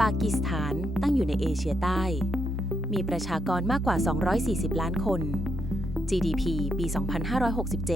ปากีสถานตั้งอยู่ในเอเชียใต้ มีประชากรมากกว่า 240 ล้านคน GDP ปี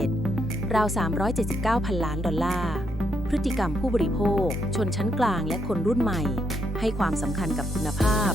2567 ราว 379 พันล้านดอลลาร์ พฤติกรรมผู้บริโภค ชนชั้นกลางและคนรุ่นใหม่ ให้ความสำคัญกับคุณภาพ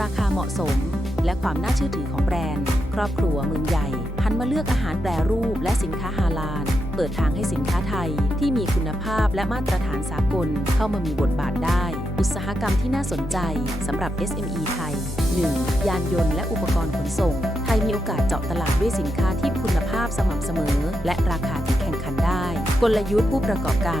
ราคาเหมาะสม และความน่าเชื่อถือของแบรนด์ ครอบครัวเมืองใหญ่หันมาเลือกอาหารแปรรูปและสินค้าฮาลาลเปิดทางให้สินค้าไทยที่มีคุณภาพและมาตรฐานสากลเข้ามามีบทบาทได้ อุตสาหกรรมที่น่าสนใจสำหรับ SME ไทย 1. ยานยนต์และอุปกรณ์ขนส่ง ไทยมีโอกาสเจาะตลาดด้วยสินค้าที่คุณภาพสม่ำเสมอ และราคาที่แข่งขันได้ กลยุทธ์ผู้ประกอบการ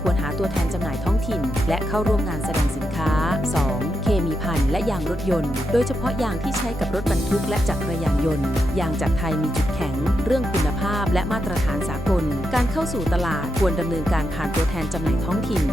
ควรหาตัวแทนจำหน่ายท้องถิ่น และเข้าร่วมงานแสดงสินค้า 2. เคมีภัณฑ์และยางรถยนต์ โดยเฉพาะยางที่ใช้กับรถบรรทุกและจักรยานยนต์ ยางจากไทยมีจุดแข็ง เรื่องคุณภาพและมาตรฐานสากล การเข้าสู่ตลาดควรดำเนินการผ่านตัวแทนจำหน่ายท้องถิ่น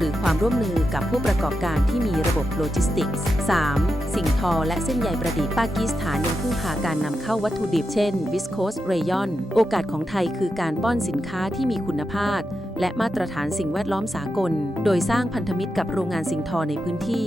หรือความร่วมมือกับผู้ประกอบการที่มีระบบโลจิสติกส์ 3. สิ่งทอและเส้นใยประดิษฐ์ปากีสถานยังพึ่งพาการนำเข้าวัตถุดิบ เช่น วิสโคสเรยอน โอกาสของไทยคือการป้อนสินค้าที่มีคุณภาพ และมาตรฐานสิ่งแวดล้อมสากล โดยสร้างพันธมิตรกับโรงงานสิ่งทอในพื้นที่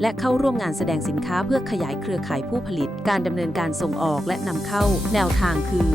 และเข้าร่วมงานแสดงสินค้าเพื่อขยายเครือข่ายผู้ผลิต การดำเนินการส่งออกและนำเข้า แนวทางคือ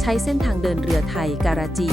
ใช้เส้นทางเดินเรือไทยการาจี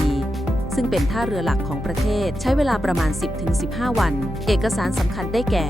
ซึ่งเป็นท่าเรือหลักของประเทศใช้เวลาประมาณ 10-15 วัน เอกสารสำคัญได้แก่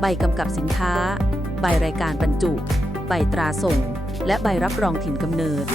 ใบกำกับสินค้า ใบรายการบรรจุ ใบตราส่ง และใบรับรองถิ่นกำเนิด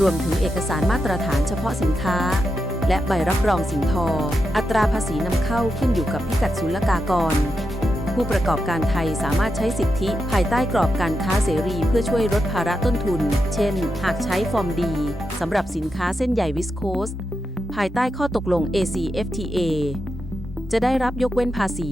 รวมถึงเอกสารมาตรฐานเฉพาะสินค้า และใบรับรองสินทอ อัตราภาษีนำเข้าขึ้นอยู่กับพิกัดศุลกากรผู้ประกอบการไทยสามารถใช้สิทธิภายใต้กรอบการค้าเสรีเพื่อช่วยลดภาระต้นทุน เช่น หากใช้ฟอร์มดีสำหรับสินค้าเส้นใหญ่วิสโคส ภายใต้ข้อตกลง ACFTA จะได้รับยกเว้นภาษี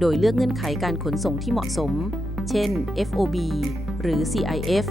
โดยเลือกเงื่อนไขการขนส่งที่เหมาะสม เช่น FOB หรือ CIF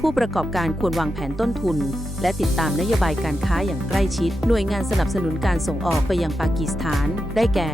ผู้ประกอบการควรวางแผนต้นทุน และติดตามนโยบายการค้าอย่างใกล้ชิด หน่วยงานสนับสนุนการส่งออกไปยังปากีสถาน ได้แก่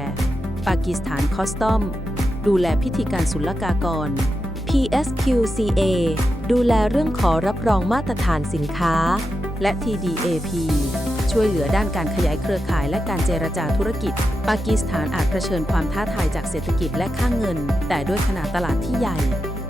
ปากีสถานคอสตอม ดูแลพิธีการศุลกากร PSQCA ดูแลเรื่องขอรับรองมาตรฐานสินค้า และ TDAP ช่วยเหลือด้านการขยายเครือข่ายและการเจรจาธุรกิจ ปากีสถานอาจเผชิญความท้าทายจากเศรษฐกิจและค่าเงิน แต่ด้วยขนาดตลาดที่ใหญ่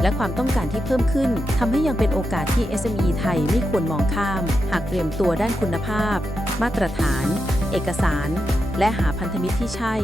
และความต้องการที่เพิ่มขึ้นทำให้ยังเป็นโอกาสที่ SME ไทยไม่ควรมองข้าม หากเตรียมตัวด้านคุณภาพ มาตรฐาน เอกสาร และหาพันธมิตรที่ใช่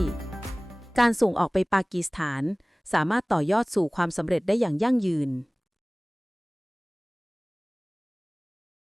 การส่งออกไปปากีสถาน สามารถต่อยอดสู่ความสำเร็จได้อย่างยั่งยืน